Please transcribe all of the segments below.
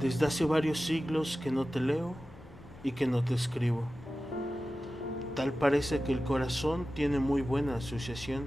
Desde hace varios siglos que no te leo y que no te escribo. Tal parece que el corazón tiene muy buena asociación.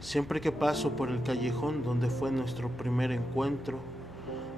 Siempre que paso por el callejón donde fue nuestro primer encuentro,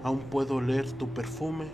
aún puedo oler tu perfume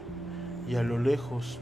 y a lo lejos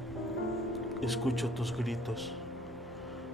escucho tus gritos.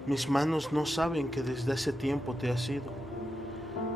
Mis manos no saben que desde hace tiempo te has ido.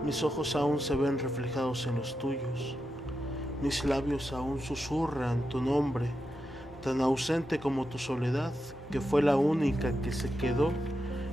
Mis ojos aún se ven reflejados en los tuyos. Mis labios aún susurran tu nombre, tan ausente como tu soledad, que fue la única que se quedó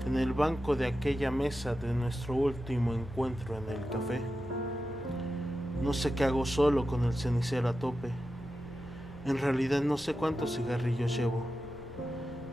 en el banco de aquella mesa de nuestro último encuentro en el café. No sé qué hago solo con el cenicero a tope. En realidad no sé cuántos cigarrillos llevo.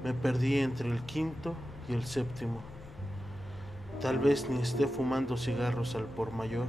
Me perdí entre el quinto y el séptimo. Tal vez ni esté fumando cigarros al por mayor.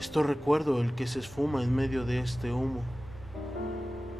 Esto recuerdo el que se esfuma en medio de este humo.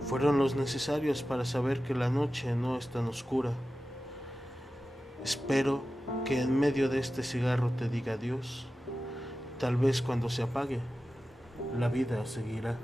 Fueron los necesarios para saber que la noche no es tan oscura. Espero que en medio de este cigarro te diga adiós. Tal vez cuando se apague, la vida seguirá.